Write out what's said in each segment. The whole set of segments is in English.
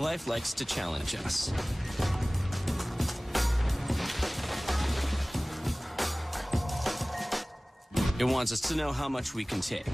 life likes to challenge us. It wants us to know how much we can take.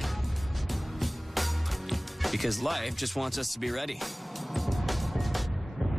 Because life just wants us to be ready.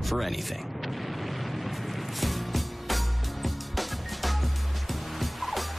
For anything.